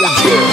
Yeah.